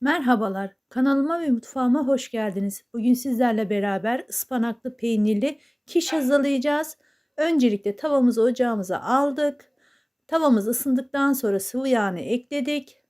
Merhabalar, kanalıma ve mutfağıma hoş geldiniz. Bugün sizlerle beraber ıspanaklı peynirli kiş hazırlayacağız. Öncelikle tavamızı ocağımıza aldık. Tavamız ısındıktan sonra sıvı yağını ekledik.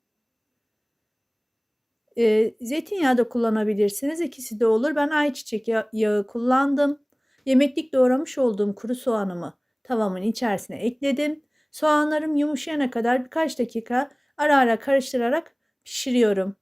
Ee, zeytinyağı da kullanabilirsiniz. İkisi de olur. Ben ayçiçek yağı kullandım. Yemeklik doğramış olduğum kuru soğanımı tavamın içerisine ekledim. Soğanlarım yumuşayana kadar birkaç dakika ara ara karıştırarak pişiriyorum.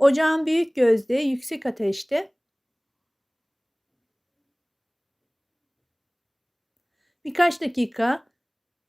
Ocağın büyük gözde, yüksek ateşte birkaç dakika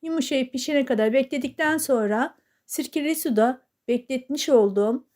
yumuşayıp pişene kadar bekledikten sonra sirkeli suda bekletmiş olduğum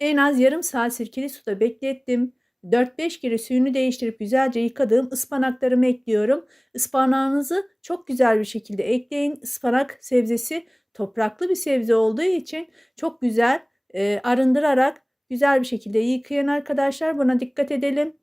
en az yarım saat sirkeli suda beklettim. 4-5 kere suyunu değiştirip güzelce yıkadığım ıspanaklarımı ekliyorum. Ispanağınızı çok güzel bir şekilde ekleyin. Ispanak sebzesi topraklı bir sebze olduğu için çok güzel e, arındırarak güzel bir şekilde yıkayan arkadaşlar buna dikkat edelim.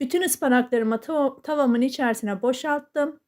Bütün ıspanaklarımı tav tavamın içerisine boşalttım.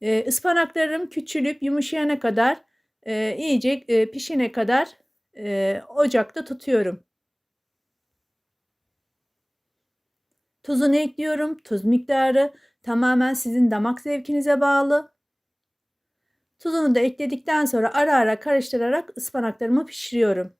Ee, ıspanaklarım küçülüp yumuşayana kadar e, iyice e, pişene kadar e, ocakta tutuyorum. Tuzunu ekliyorum. Tuz miktarı tamamen sizin damak zevkinize bağlı. Tuzunu da ekledikten sonra ara ara karıştırarak ıspanaklarımı pişiriyorum.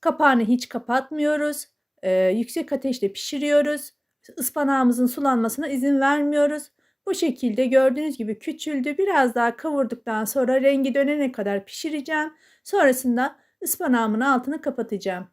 Kapağını hiç kapatmıyoruz. Ee, yüksek ateşte pişiriyoruz. Ispanağımızın sulanmasına izin vermiyoruz. Bu şekilde gördüğünüz gibi küçüldü. Biraz daha kavurduktan sonra rengi dönene kadar pişireceğim. Sonrasında ıspanağımın altını kapatacağım.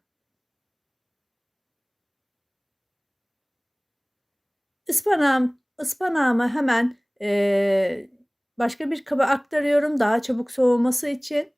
Ispanağım, ıspanağımı hemen e, Başka bir kaba aktarıyorum daha çabuk soğuması için.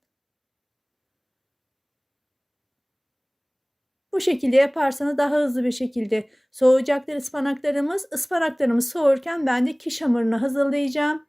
Bu şekilde yaparsanız daha hızlı bir şekilde soğuyacaktır ıspanaklarımız. Ispanaklarımız soğurken ben de kiş hamurunu hazırlayacağım.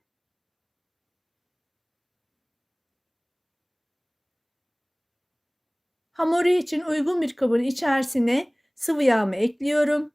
Hamuru için uygun bir kabın içerisine sıvı yağımı ekliyorum.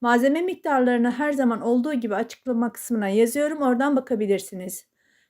Malzeme miktarlarını her zaman olduğu gibi açıklama kısmına yazıyorum. Oradan bakabilirsiniz.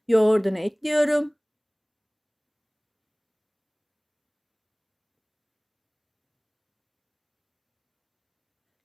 Yoğurdunu ekliyorum.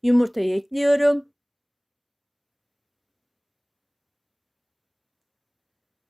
Yumurtayı ekliyorum.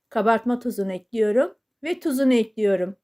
Kabartma tuzunu ekliyorum ve tuzunu ekliyorum.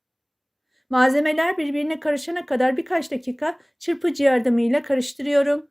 Malzemeler birbirine karışana kadar birkaç dakika çırpıcı yardımıyla karıştırıyorum.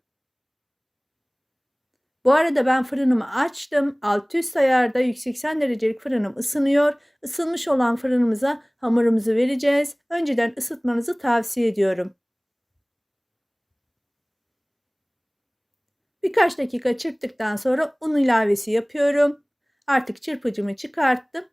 Bu arada ben fırınımı açtım. Alt üst ayarda 180 derecelik fırınım ısınıyor. Isınmış olan fırınımıza hamurumuzu vereceğiz. Önceden ısıtmanızı tavsiye ediyorum. Birkaç dakika çırptıktan sonra un ilavesi yapıyorum. Artık çırpıcımı çıkarttım.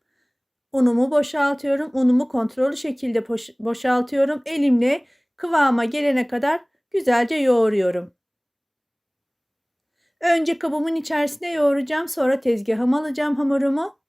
Unumu boşaltıyorum. Unumu kontrollü şekilde boşaltıyorum. Elimle kıvama gelene kadar güzelce yoğuruyorum. Önce kabımın içerisine yoğuracağım. Sonra tezgahıma alacağım hamurumu.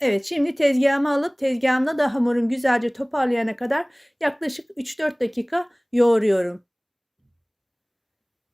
Evet şimdi tezgahıma alıp tezgahımda da hamurum güzelce toparlayana kadar yaklaşık 3-4 dakika yoğuruyorum.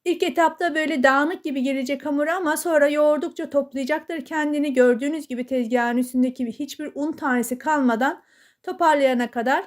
İlk etapta böyle dağınık gibi gelecek hamur ama sonra yoğurdukça toplayacaktır kendini. Gördüğünüz gibi tezgahın üstündeki hiçbir un tanesi kalmadan toparlayana kadar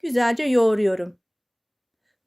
güzelce yoğuruyorum.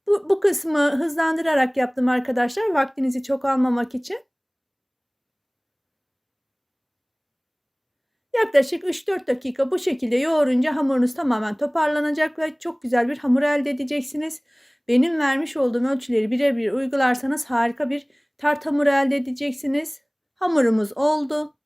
Bu, bu kısmı hızlandırarak yaptım arkadaşlar. Vaktinizi çok almamak için. Yaklaşık 3-4 dakika bu şekilde yoğurunca hamurunuz tamamen toparlanacak ve çok güzel bir hamur elde edeceksiniz. Benim vermiş olduğum ölçüleri birebir uygularsanız harika bir tart hamuru elde edeceksiniz. Hamurumuz oldu.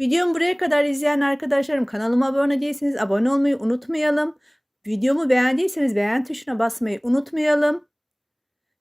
Videomu buraya kadar izleyen arkadaşlarım kanalıma abone değilseniz abone olmayı unutmayalım. Videomu beğendiyseniz beğen tuşuna basmayı unutmayalım.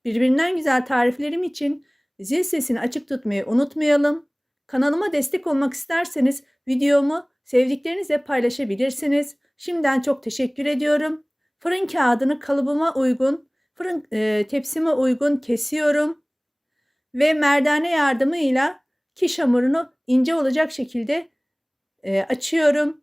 Birbirinden güzel tariflerim için zil sesini açık tutmayı unutmayalım. Kanalıma destek olmak isterseniz videomu sevdiklerinizle paylaşabilirsiniz. Şimdiden çok teşekkür ediyorum. Fırın kağıdını kalıbıma uygun, fırın e, tepsime uygun kesiyorum ve merdane yardımıyla kiş hamurunu ince olacak şekilde e, açıyorum.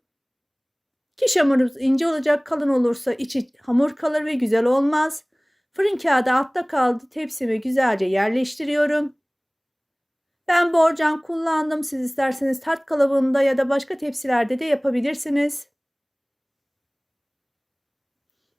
Kiş hamurumuz ince olacak. Kalın olursa içi hamur kalır ve güzel olmaz. Fırın kağıdı altta kaldı. Tepsime güzelce yerleştiriyorum. Ben borcam kullandım. Siz isterseniz tart kalıbında ya da başka tepsilerde de yapabilirsiniz.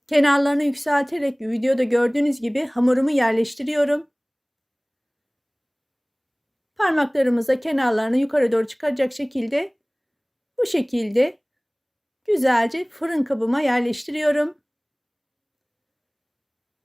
Kenarlarını yükselterek videoda gördüğünüz gibi hamurumu yerleştiriyorum. Parmaklarımızla kenarlarını yukarı doğru çıkacak şekilde bu şekilde güzelce fırın kabıma yerleştiriyorum.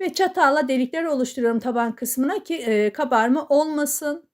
Ve çatalla delikler oluşturuyorum taban kısmına ki e, kabarma olmasın.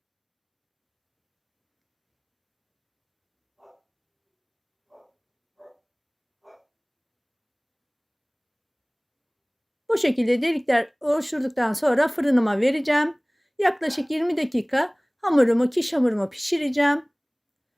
Bu şekilde delikler oluşturduktan sonra fırınıma vereceğim. Yaklaşık 20 dakika hamurumu, kiş hamurumu pişireceğim.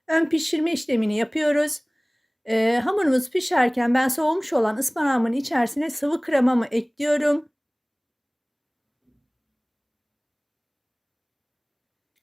Ön pişirme işlemini yapıyoruz. Ee, hamurumuz pişerken ben soğumuş olan ıspanağımın içerisine sıvı kremamı ekliyorum.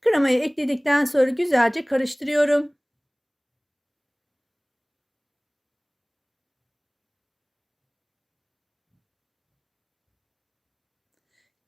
Kremayı ekledikten sonra güzelce karıştırıyorum.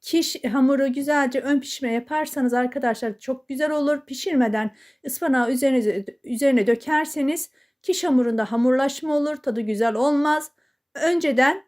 Kiş hamuru güzelce ön pişme yaparsanız arkadaşlar çok güzel olur. Pişirmeden ıspanağı üzerine, üzerine dökerseniz kiş hamurunda hamurlaşma olur. Tadı güzel olmaz. Önceden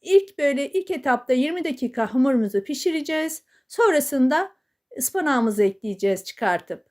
ilk böyle ilk etapta 20 dakika hamurumuzu pişireceğiz. Sonrasında ıspanağımızı ekleyeceğiz çıkartıp.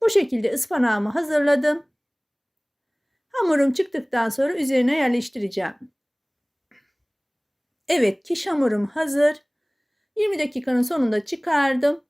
Bu şekilde ıspanağımı hazırladım. Hamurum çıktıktan sonra üzerine yerleştireceğim. Evet kiş hamurum hazır. 20 dakikanın sonunda çıkardım.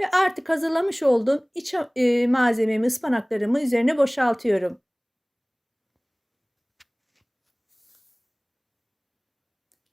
Ve artık hazırlamış olduğum iç e, malzememi, ıspanaklarımı üzerine boşaltıyorum.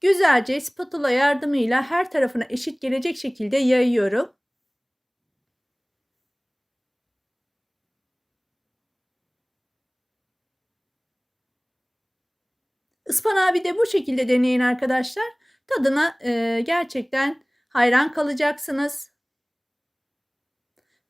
Güzelce spatula yardımıyla her tarafına eşit gelecek şekilde yayıyorum. Ispanağı bir de bu şekilde deneyin arkadaşlar. Tadına e, gerçekten hayran kalacaksınız.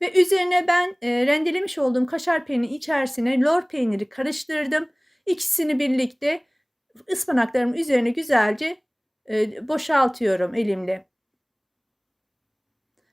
Ve üzerine ben e, rendelemiş olduğum kaşar peyniri içerisine lor peyniri karıştırdım. İkisini birlikte ıspanaklarımın üzerine güzelce e, boşaltıyorum elimle.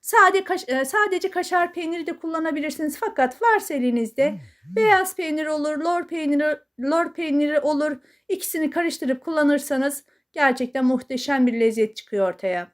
Sade kaş, e, sadece kaşar peyniri de kullanabilirsiniz fakat varsa elinizde beyaz peynir olur, lor peyniri, lor peyniri olur. İkisini karıştırıp kullanırsanız gerçekten muhteşem bir lezzet çıkıyor ortaya.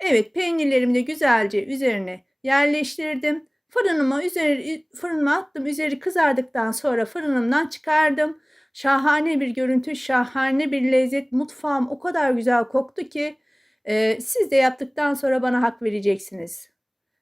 Evet, peynirlerimi de güzelce üzerine yerleştirdim. Fırınıma üzeri fırınıma attım. Üzeri kızardıktan sonra fırınımdan çıkardım. Şahane bir görüntü, şahane bir lezzet. Mutfağım o kadar güzel koktu ki e, siz de yaptıktan sonra bana hak vereceksiniz.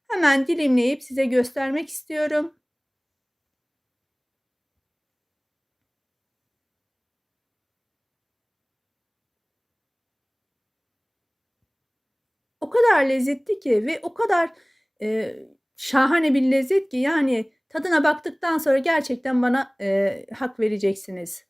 Hemen dilimleyip size göstermek istiyorum. O kadar lezzetli ki ve o kadar e, şahane bir lezzet ki yani tadına baktıktan sonra gerçekten bana e, hak vereceksiniz.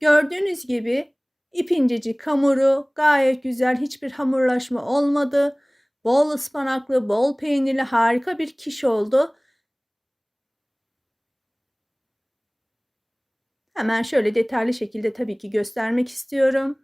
Gördüğünüz gibi ip incecik hamuru gayet güzel hiçbir hamurlaşma olmadı. Bol ıspanaklı, bol peynirli harika bir kiş oldu. Hemen şöyle detaylı şekilde tabii ki göstermek istiyorum.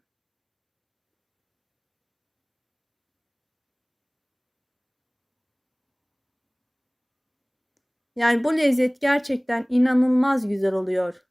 Yani bu lezzet gerçekten inanılmaz güzel oluyor.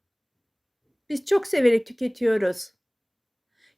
Biz çok severek tüketiyoruz.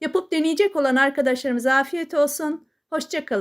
Yapıp deneyecek olan arkadaşlarımıza afiyet olsun. Hoşçakalın.